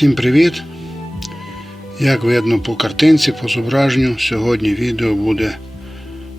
Всім привіт! Як видно по картинці, по зображенню, сьогодні відео буде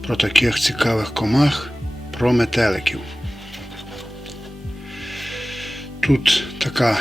про таких цікавих комах, про метеликів. Тут така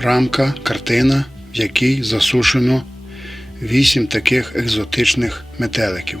рамка, картина, в якій засушено 8 таких екзотичних метеликів.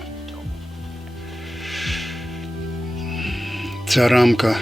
Ця рамка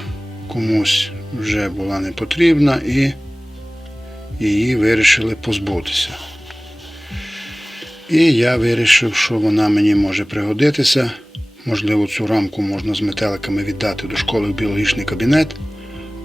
комусь вже була не потрібна і її вирішили позбутися. І я вирішив, що вона мені може пригодитися. Можливо, цю рамку можна з метеликами віддати до школи в біологічний кабінет.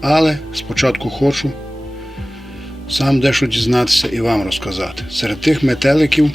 Але спочатку хочу сам дещо дізнатися і вам розказати. Серед тих метеликів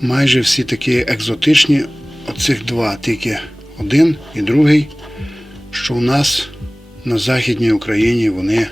майже всі такі екзотичні, оцих два, тільки один і другий, що у нас на Західній Україні вони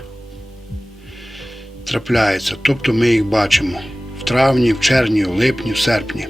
трапляються. Тобто ми їх бачимо в травні, в червні, в липні, в серпні.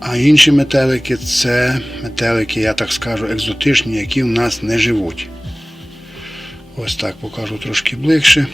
А інші метелики це метелики, я так скажу, екзотичні, які в нас не живуть. Ось так покажу трошки ближче.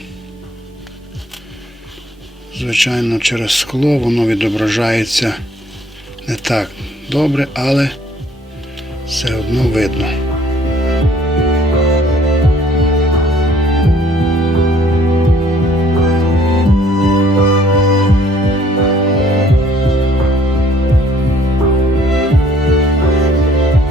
Звичайно, через скло воно відображається не так добре, але все одно видно.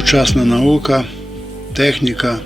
Сучасна наука, техніка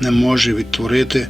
не може відтворити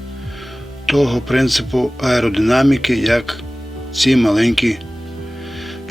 того принципу аеродинаміки, як ці маленькі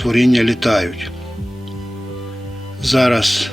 творіння літають. Зараз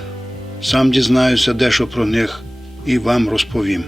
сам дізнаюся дещо про них і вам розповім.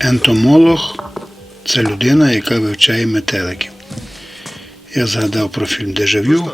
Ентомолог це людина, яка вивчає метеликів. Я згадав про фільм Дежавю,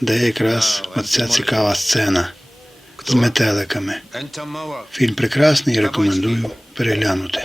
де якраз оця цікава сцена з метеликами. Фільм прекрасний рекомендую переглянути.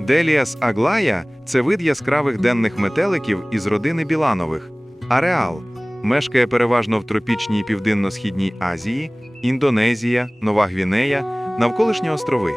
Деліас аглая це вид яскравих денних метеликів із родини біланових. Ареал мешкає переважно в тропічній південно-східній Азії, Індонезія, Нова Гвінея, навколишні острови.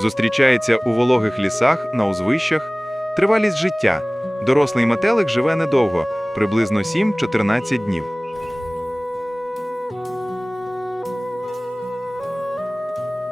Зустрічається у вологих лісах, на узвищах. Тривалість життя. Дорослий метелик живе недовго, приблизно 7-14 днів.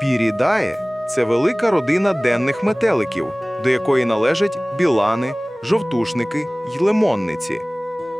Пірідає це велика родина денних метеликів, до якої належать білани, жовтушники й лимонниці.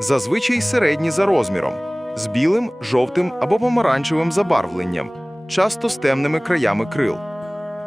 Зазвичай середні за розміром, з білим, жовтим або помаранчевим забарвленням, часто з темними краями крил.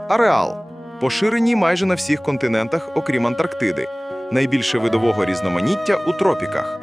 Ареал поширені майже на всіх континентах, окрім Антарктиди, найбільше видового різноманіття у тропіках.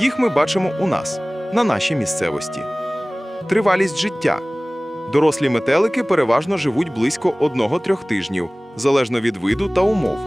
Їх ми бачимо у нас, на нашій місцевості. Тривалість життя. Дорослі метелики переважно живуть близько 1-3 тижнів, залежно від виду та умов.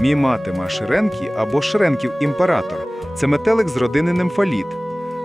Міматима ширенкі або ширенків імператор це метелик з родини немфаліт.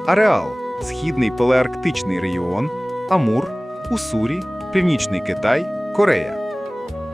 Ареал східний палеарктичний регіон, Амур, Уссурі, Північний Китай, Корея.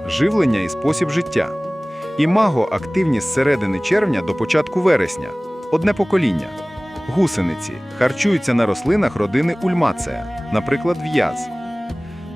Живлення і спосіб життя. Імаго активні з середини червня до початку вересня. Одне покоління. Гусениці харчуються на рослинах родини ульмацея, наприклад, в'яз.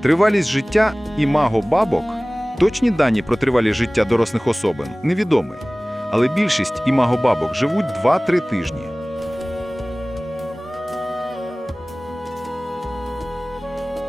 Тривалість життя імаго бабок точні дані про тривалість життя дорослих особин невідомі, але більшість імаго бабок живуть 2-3 тижні.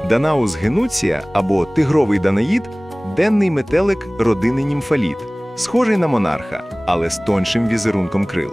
Данаус генуція або тигровий данаїд денний метелик родини німфаліт, схожий на монарха, але з тоншим візерунком крил.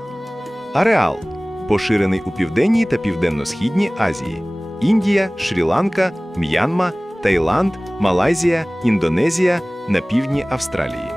Ареал поширений у південній та південно-східній Азії: Індія, Шрі-Ланка, М'янма, Таїланд, Малайзія, Індонезія на півдні Австралії.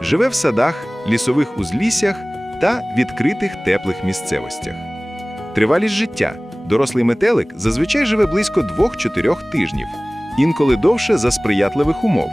Живе в садах, лісових узліссях та відкритих теплих місцевостях. Тривалість життя. Дорослий метелик зазвичай живе близько 2-4 тижнів, інколи довше за сприятливих умов.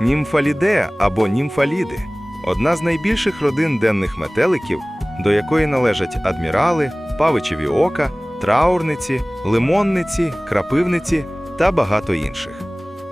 Німфалідея або німфаліди одна з найбільших родин денних метеликів, до якої належать адмірали, павичеві ока, траурниці, лимонниці, крапивниці та багато інших.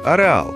Ареал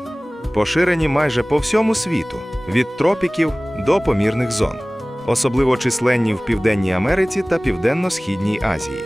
Поширені майже по всьому світу, від тропіків до помірних зон, особливо численні в Південній Америці та Південно-Східній Азії.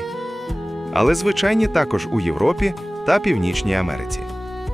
Але звичайні також у Європі та Північній Америці.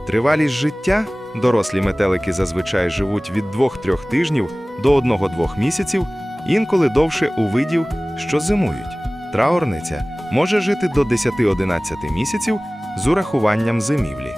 Тривалість життя дорослі метелики зазвичай живуть від 2-3 тижнів до 1-2 місяців, інколи довше у видів, що зимують. Траурниця може жити до 10-11 місяців з урахуванням зимівлі.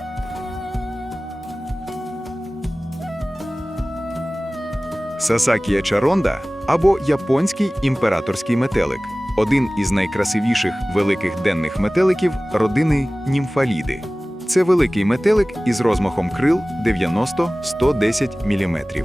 Сасакія чаронда або японський імператорський метелик один із найкрасивіших великих денних метеликів родини німфаліди. Це великий метелик із розмахом крил 90-110 мм.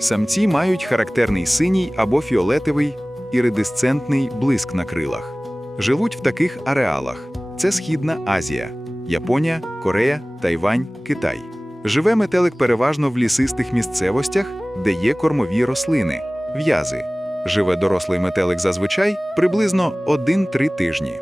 Самці мають характерний синій або фіолетовий іридисцентний блиск на крилах. Живуть в таких ареалах: це Східна Азія, Японія, Корея, Тайвань, Китай. Живе метелик переважно в лісистих місцевостях, де є кормові рослини, в'язи. Живе дорослий метелик зазвичай приблизно 1-3 тижні.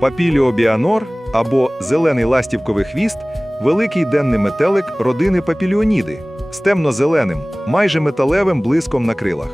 Папіліобіанор або зелений ластівковий хвіст великий денний метелик родини папіліоніди з темно-зеленим, майже металевим блиском на крилах.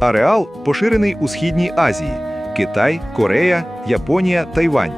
Ареал поширений у Східній Азії Китай, Корея, Японія, Тайвань.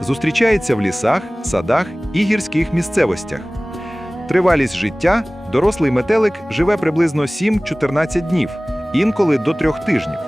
Зустрічається в лісах, садах і гірських місцевостях. Тривалість життя дорослий метелик живе приблизно 7-14 днів, інколи до 3 тижнів.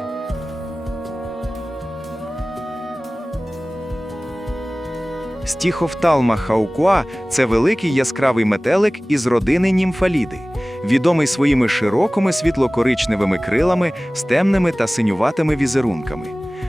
Стіхофталма хаукуа це великий яскравий метелик із родини німфаліди, відомий своїми широкими світло-коричневими крилами з темними та синюватими візерунками.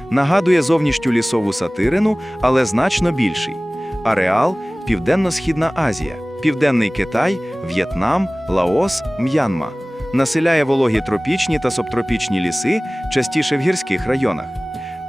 Нагадує зовнішню лісову сатирину, але значно більший. Ареал Південно-Східна Азія, Південний Китай, В'єтнам, Лаос, М'янма. Населяє вологі тропічні та субтропічні ліси, частіше в гірських районах.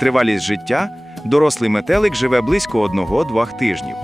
Тривалість життя Дорослий метелик живе близько 1-2 тижнів.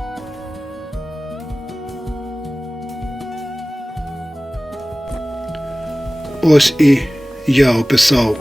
Ось і я описав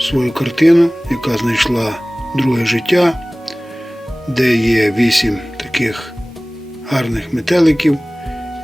свою картину, яка знайшла друге життя, де є вісім таких гарних метеликів,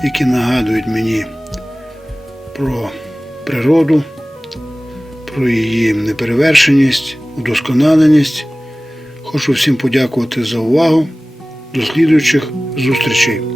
які нагадують мені про природу, про її неперевершеність, удосконаленість. Хочу всім подякувати за увагу. До слідуючих зустрічей.